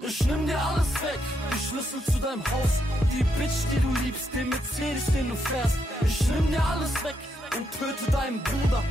Ich nimm dir alles weg, die Schlüssel zu deinem Haus, die Bitch, die du liebst, den Mercedes, den du fährst. Ich nimm dir alles weg und töte deinen Bruder.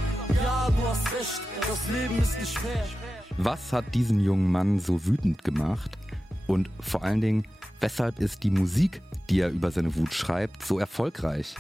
Ja, du hast recht, das Leben ist nicht fair. Was hat diesen jungen Mann so wütend gemacht? Und vor allen Dingen, weshalb ist die Musik, die er über seine Wut schreibt, so erfolgreich?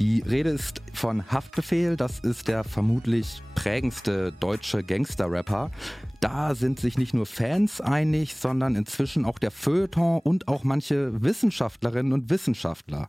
Die Rede ist von Haftbefehl, das ist der vermutlich prägendste deutsche Gangster-Rapper. Da sind sich nicht nur Fans einig, sondern inzwischen auch der Feuilleton und auch manche Wissenschaftlerinnen und Wissenschaftler.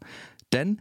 Denn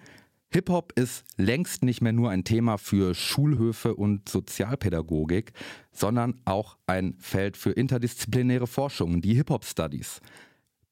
Hip-Hop ist längst nicht mehr nur ein Thema für Schulhöfe und Sozialpädagogik, sondern auch ein Feld für interdisziplinäre Forschungen, die Hip-Hop-Studies.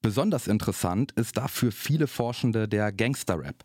Besonders interessant ist dafür viele Forschende der Gangster-Rap.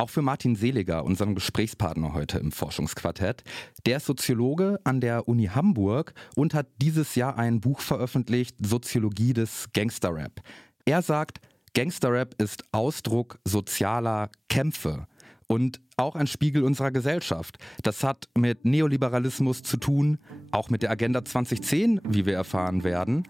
Auch für Martin Seliger, unseren Gesprächspartner heute im Forschungsquartett. Der ist Soziologe an der Uni Hamburg und hat dieses Jahr ein Buch veröffentlicht, Soziologie des Gangsterrap. Er sagt, Gangsterrap ist Ausdruck sozialer Kämpfe und auch ein Spiegel unserer Gesellschaft. Das hat mit Neoliberalismus zu tun, auch mit der Agenda 2010, wie wir erfahren werden.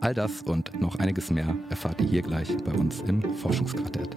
All das und noch einiges mehr erfahrt ihr hier gleich bei uns im Forschungsquartett.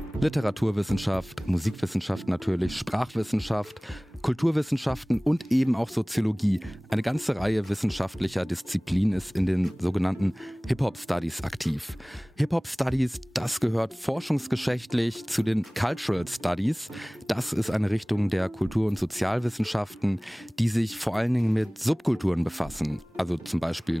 Literaturwissenschaft, Musikwissenschaft natürlich, Sprachwissenschaft, Kulturwissenschaften und eben auch Soziologie. Eine ganze Reihe wissenschaftlicher Disziplinen ist in den sogenannten Hip-Hop-Studies aktiv. Hip-Hop-Studies, das gehört forschungsgeschichtlich zu den Cultural Studies. Das ist eine Richtung der Kultur- und Sozialwissenschaften, die sich vor allen Dingen mit Subkulturen befassen. Also zum Beispiel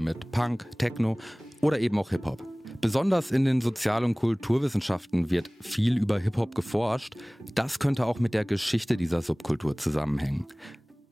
mit Punk, Techno oder eben auch Hip-Hop. Besonders in den Sozial- und Kulturwissenschaften wird viel über Hip-Hop geforscht. Das könnte auch mit der Geschichte dieser Subkultur zusammenhängen.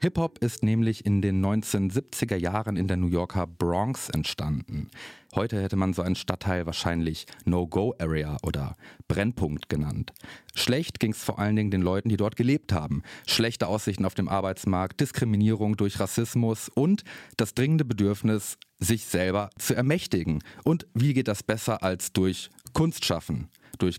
Hip-Hop ist nämlich in den 1970er Jahren in der New Yorker Bronx entstanden. Heute hätte man so einen Stadtteil wahrscheinlich No-Go-Area oder Brennpunkt genannt. Schlecht ging es vor allen Dingen den Leuten, die dort gelebt haben. Schlechte Aussichten auf dem Arbeitsmarkt, Diskriminierung durch Rassismus und das dringende Bedürfnis, sich selber zu ermächtigen. Und wie geht das besser als durch Kunstschaffen? Durch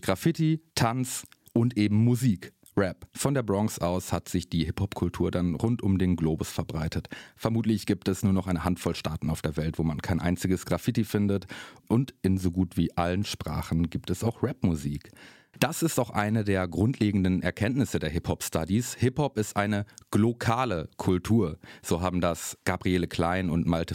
Graffiti, Tanz und eben Musik. Rap. Von der Bronx aus hat sich die Hip-Hop-Kultur dann rund um den Globus verbreitet. Vermutlich gibt es nur noch eine Handvoll Staaten auf der Welt, wo man kein einziges Graffiti findet. Und in so gut wie allen Sprachen gibt es auch Rapmusik. Das ist auch eine der grundlegenden Erkenntnisse der Hip-Hop-Studies. Hip-Hop ist eine glokale Kultur. So haben das Gabriele Klein und Malte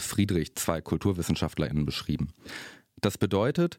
Friedrich, zwei KulturwissenschaftlerInnen, beschrieben. Das bedeutet,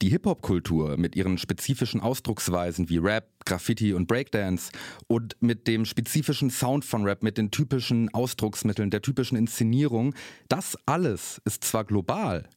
die Hip-Hop-Kultur mit ihren spezifischen Ausdrucksweisen wie Rap, Graffiti und Breakdance und mit dem spezifischen Sound von Rap, mit den typischen Ausdrucksmitteln, der typischen Inszenierung, das alles ist zwar global,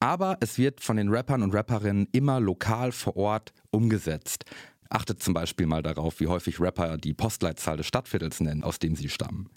aber es wird von den Rappern und Rapperinnen immer lokal vor Ort umgesetzt. Achtet zum Beispiel mal darauf, wie häufig Rapper die Postleitzahl des Stadtviertels nennen, aus dem sie stammen.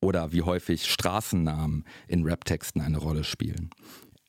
Oder wie häufig Straßennamen in Raptexten eine Rolle spielen.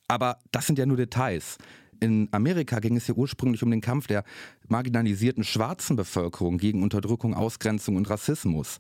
Aber das sind ja nur Details. In Amerika ging es hier ursprünglich um den Kampf der marginalisierten schwarzen Bevölkerung gegen Unterdrückung, Ausgrenzung und Rassismus.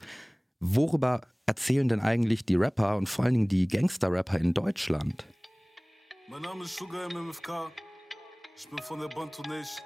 Worüber erzählen denn eigentlich die Rapper und vor allen Dingen die Gangster-Rapper in Deutschland? Mein Name ist Sugar MMFK. Ich bin von der Bantu Nation.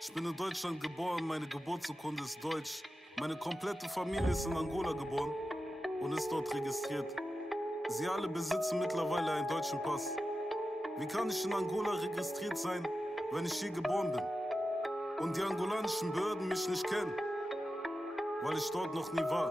Ich bin in Deutschland geboren, meine Geburtsurkunde ist deutsch. Meine komplette Familie ist in Angola geboren und ist dort registriert. Sie alle besitzen mittlerweile einen deutschen Pass. Wie kann ich in Angola registriert sein, wenn ich hier geboren bin? Und die angolanischen Behörden mich nicht kennen, weil ich dort noch nie war.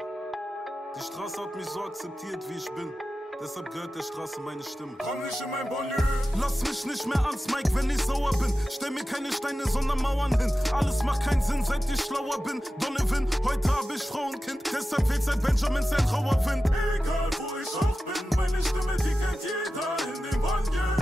Die Straße hat mich so akzeptiert, wie ich bin. Deshalb gehört der Straße meine Stimme. Komm nicht in mein Banlieue. Lass mich nicht mehr ans Mike, wenn ich sauer bin. Stell mir keine Steine, sondern Mauern hin. Alles macht keinen Sinn, seit ich schlauer bin. Donovan, heute hab ich Frau und Kind. Deshalb weht seit Benjamin sein rauer Wind. Egal wo ich auch bin, meine Stimme, die kennt jeder in dem Banlieue.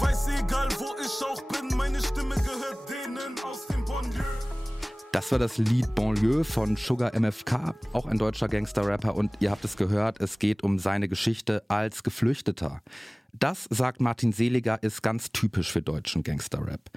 Weiß, egal wo ich auch bin, meine Stimme gehört denen aus dem Banlieue. Das war das Lied Banlieue von Sugar MFK, auch ein deutscher Gangster-Rapper und ihr habt es gehört, es geht um seine Geschichte als Geflüchteter. Das, sagt Martin Seliger, ist ganz typisch für deutschen Gangster-Rap.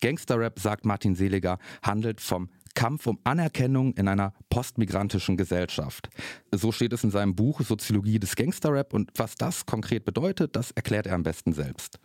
Gangster-Rap, sagt Martin Seliger, handelt vom Kampf um Anerkennung in einer postmigrantischen Gesellschaft. So steht es in seinem Buch Soziologie des Gangster-Rap und was das konkret bedeutet, das erklärt er am besten selbst.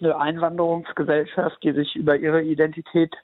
Eine Einwanderungsgesellschaft, die sich über ihre Identität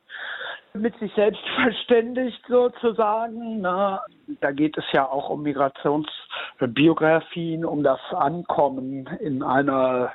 mit sich selbst verständigt sozusagen. Na, da geht es ja auch um Migrationsbiografien, um das Ankommen in einer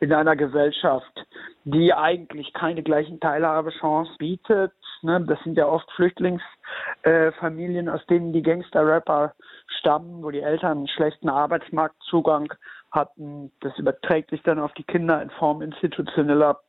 in einer Gesellschaft, die eigentlich keine gleichen Teilhabechancen bietet. Ne? Das sind ja oft Flüchtlingsfamilien, äh, aus denen die Gangster-Rapper stammen, wo die Eltern einen schlechten Arbeitsmarktzugang hatten. Das überträgt sich dann auf die Kinder in Form institutioneller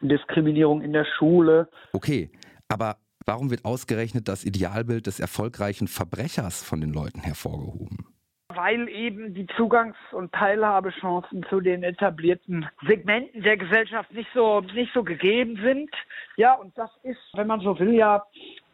Diskriminierung in der Schule. Okay, aber warum wird ausgerechnet das Idealbild des erfolgreichen Verbrechers von den Leuten hervorgehoben? Weil eben die Zugangs- und Teilhabechancen zu den etablierten Segmenten der Gesellschaft nicht so nicht so gegeben sind. Ja, und das ist, wenn man so will, ja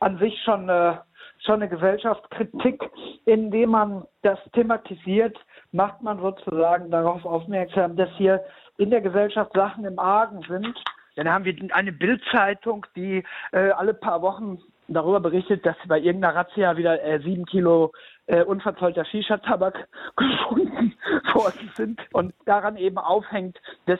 an sich schon eine, schon eine Gesellschaftskritik, indem man das thematisiert, macht man sozusagen darauf aufmerksam, dass hier in der Gesellschaft Sachen im Argen sind. Dann haben wir eine Bildzeitung, die äh, alle paar Wochen darüber berichtet, dass bei irgendeiner Razzia wieder äh, sieben Kilo äh, unverzollter Shisha-Tabak gefunden worden sind und daran eben aufhängt, dass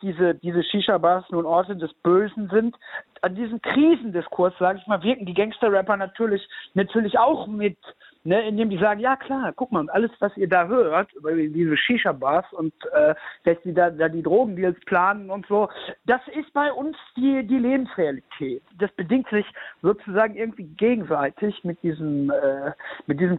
diese, diese Shisha-Bars nun Orte des Bösen sind. An diesem Krisendiskurs, sage ich mal, wirken die Gangster-Rapper natürlich, natürlich auch mit ne, indem die sagen, ja klar, guck mal, alles, was ihr da hört, über diese Shisha-Bars und äh, dass die da, da die Drogendeals planen und so, das ist bei uns die, die Lebensrealität. Das bedingt sich sozusagen irgendwie gegenseitig mit diesem, äh, mit diesem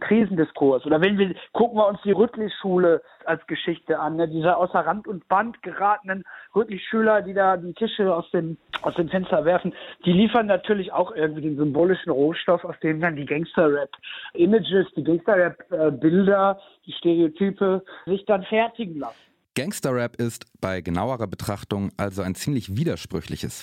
Krisendiskurs. Oder wenn wir, gucken wir uns die Rüttli-Schule als Geschichte an, ne? diese außer Rand und Band geratenen Rüttli-Schüler, die da die Tische aus dem, aus dem Fenster werfen, die liefern natürlich auch irgendwie den symbolischen Rohstoff, aus dem dann die Gangster-Rap-Images Images, die Gangster-Rap-Bilder, die Stereotype sich dann fertigen lassen. Gangster-Rap ist bei genauerer Betrachtung also ein ziemlich widersprüchliches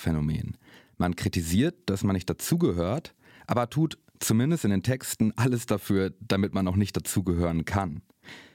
Phänomen. Man kritisiert, dass man nicht dazugehört, aber tut zumindest in den Texten alles dafür, damit man auch nicht dazugehören kann.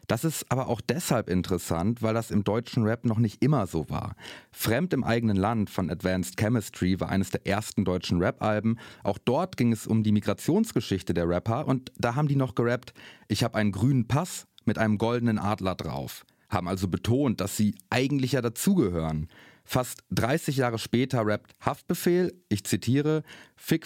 Das ist aber auch deshalb interessant, weil das im deutschen Rap noch nicht immer so war. Fremd im eigenen Land von Advanced Chemistry war eines der ersten deutschen Rap-Alben. Auch dort ging es um die Migrationsgeschichte der Rapper und da haben die noch gerappt, ich habe einen grünen Pass mit einem goldenen Adler drauf. Haben also betont, dass sie eigentlich ja dazugehören. Fast 30 Jahre später rappt Haftbefehl, ich zitiere, Fick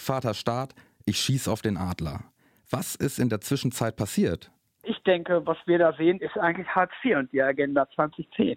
Vater Staat, ich schieß auf den Adler. Was ist in der Zwischenzeit passiert? Denke, was wir da sehen, ist eigentlich Hartz IV und die Agenda 2010.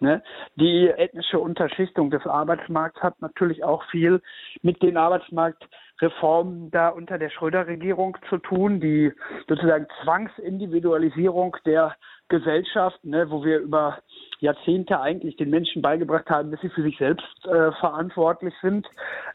Ne? Die ethnische Unterschichtung des Arbeitsmarkts hat natürlich auch viel mit den Arbeitsmarktreformen da unter der Schröder-Regierung zu tun, die sozusagen Zwangsindividualisierung der Gesellschaft, ne, wo wir über Jahrzehnte eigentlich den Menschen beigebracht haben, dass sie für sich selbst äh, verantwortlich sind.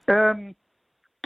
Ähm,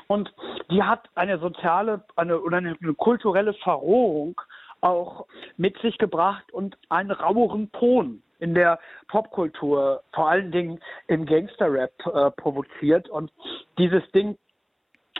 und die hat eine soziale eine, oder eine, eine kulturelle Verrohung auch mit sich gebracht und einen raueren Ton in der Popkultur, vor allen Dingen im Gangsterrap äh, provoziert. Und dieses Ding,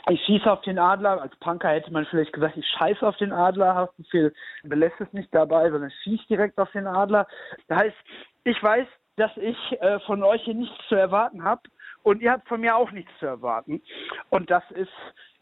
ich schieße auf den Adler, als Punker hätte man vielleicht gesagt, ich scheiße auf den Adler, hast du viel, belässt es nicht dabei, sondern schieß direkt auf den Adler. Das heißt, ich weiß, dass ich äh, von euch hier nichts zu erwarten habe und ihr habt von mir auch nichts zu erwarten. Und das ist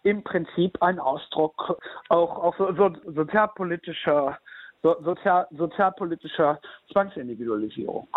im Prinzip ein Ausdruck auch, auch so, so, sozialpolitischer, so, sozial, sozialpolitischer Zwangsindividualisierung.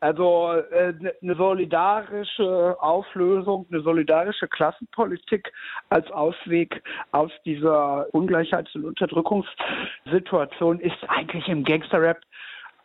Also äh, eine solidarische Auflösung, eine solidarische Klassenpolitik als Ausweg aus dieser Ungleichheits- und Unterdrückungssituation ist eigentlich im Gangsterrap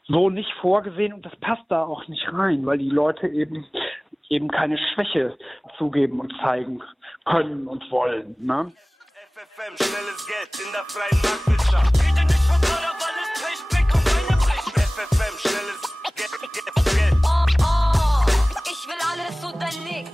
so nicht vorgesehen und das passt da auch nicht rein, weil die Leute eben eben keine Schwäche zugeben und zeigen können und wollen. Ne? FFM, schnelles Geld in der freien Marktwirtschaft. Rede nicht von Dollar, weil es bricht, Blick auf eine bricht. FFM, schnelles Geld, Geld, Oh, oh, ich will alles oder nix.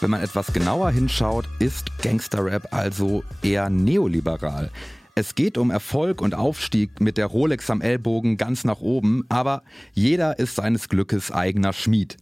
Wenn man etwas genauer hinschaut, ist Gangsterrap also eher neoliberal. Es geht um Erfolg und Aufstieg mit der Rolex am Ellbogen ganz nach oben, aber jeder ist seines Glückes eigener Schmied.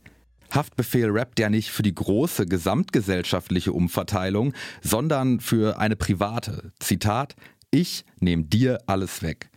Haftbefehl rappt ja nicht für die große gesamtgesellschaftliche Umverteilung, sondern für eine private. Zitat, ich nehme dir alles weg.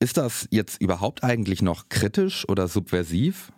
Ist das jetzt überhaupt eigentlich noch kritisch oder subversiv?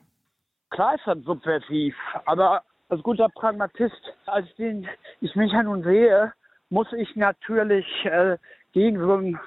Klar ist das subversiv, aber als guter Pragmatist, als den ich mich ja nun sehe, muss ich natürlich äh, gegen so, ein,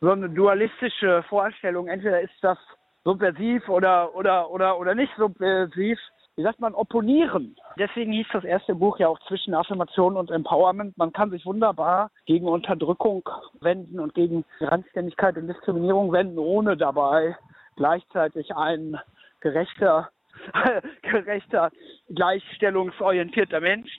so, eine dualistische Vorstellung, entweder ist das subversiv oder, oder, oder, oder nicht subversiv, wie sagt man, opponieren. Deswegen hieß das erste Buch ja auch zwischen Affirmation und Empowerment. Man kann sich wunderbar gegen Unterdrückung wenden und gegen Randständigkeit und Diskriminierung wenden, ohne dabei gleichzeitig ein gerechter, gerechter, gleichstellungsorientierter Mensch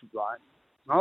zu sein.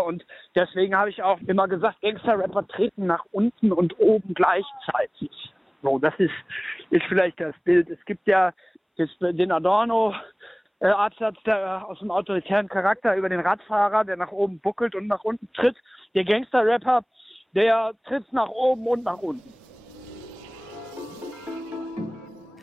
Und deswegen habe ich auch immer gesagt, Gangster-Rapper treten nach unten und oben gleichzeitig. So, das ist, ist vielleicht das Bild. Es gibt ja den Adorno, äh, Absatz der, aus dem autoritären Charakter über den Radfahrer, der nach oben buckelt und nach unten tritt. Der Gangster-Rapper, der tritt nach oben und nach unten.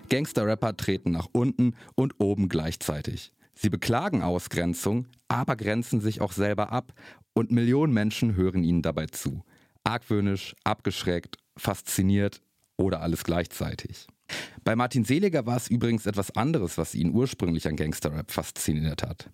Gangster-Rapper treten nach unten und oben gleichzeitig. Sie beklagen Ausgrenzung, aber grenzen sich auch selber ab und Millionen Menschen hören ihnen dabei zu. Argwöhnisch, abgeschreckt, fasziniert oder alles gleichzeitig. Bei Martin Seliger war es übrigens etwas anderes, was ihn ursprünglich an Gangsterrap fasziniert hat.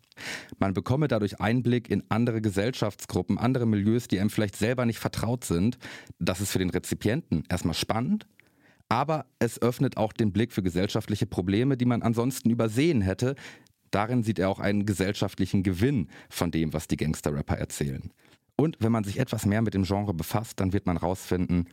Man bekomme dadurch Einblick in andere Gesellschaftsgruppen, andere Milieus, die einem vielleicht selber nicht vertraut sind. Das ist für den Rezipienten erstmal spannend, aber es öffnet auch den Blick für gesellschaftliche Probleme, die man ansonsten übersehen hätte, Darin sieht er auch einen gesellschaftlichen Gewinn von dem, was die Gangster-Rapper erzählen. Und wenn man sich etwas mehr mit dem Genre befasst, dann wird man rausfinden,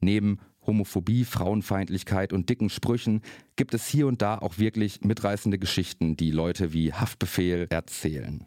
neben Homophobie, Frauenfeindlichkeit und dicken Sprüchen gibt es hier und da auch wirklich mitreißende Geschichten, die Leute wie Haftbefehl erzählen.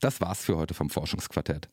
Das war's für heute vom Forschungsquartett.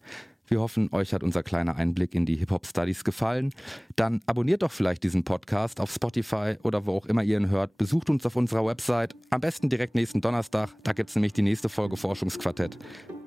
Wir hoffen, euch hat unser kleiner Einblick in die Hip-Hop-Studies gefallen. Dann abonniert doch vielleicht diesen Podcast auf Spotify oder wo auch immer ihr ihn hört. Besucht uns auf unserer Website. Am besten direkt nächsten Donnerstag. Da gibt es nämlich die nächste Folge Forschungsquartett.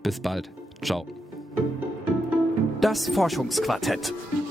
Bis bald. Ciao. Das Forschungsquartett.